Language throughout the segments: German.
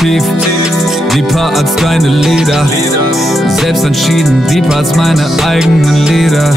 Deeper als deine Lieder. Selbst entschieden, deeper als meine eigenen Lieder.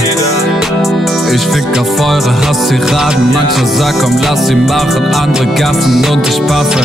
Ich fick auf eure Hasstiraden. Mancher sagt, komm, lass sie machen. Andere gaffen und ich baffe.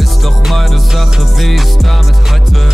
Ist doch meine Sache, wie ich's damit heute.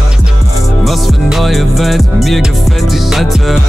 Was für neue Welt, mir gefällt die alte.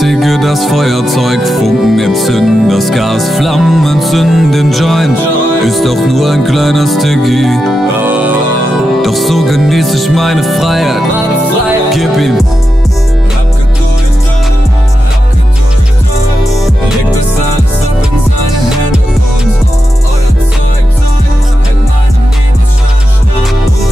Betätige das Feuerzeug, Funken entzünden das Gas, Flammen entzünden den Joint. Ist doch nur ein kleiner Sticky. Doch so genieße ich meine Freiheit. Gib ihm.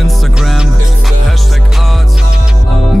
Instagram.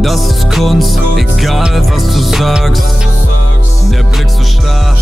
Das ist Kunst, egal was du sagst. Der Blick so starr,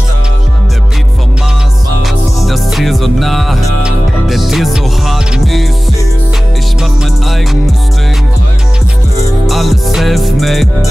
der Beat vom Mars. Das Ziel so nah, der Deal so hart mies. Ich mach mein eigenes Ding. Alles self-made,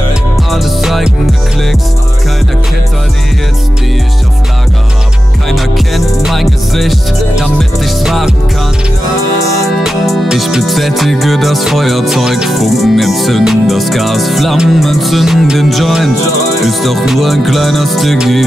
alles eigene Klicks. Keiner kennt all die Hits, die ich auf Lager hab. Keiner kennt mein Gesicht, damit ich's kann. Ich betätige das Feuerzeug, Funken entzünden das Gas, Flammen entzünden den Joint. Ist doch nur ein kleiner Sticky.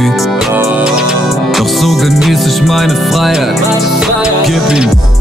Doch so genieße ich meine Freiheit. Gib ihm.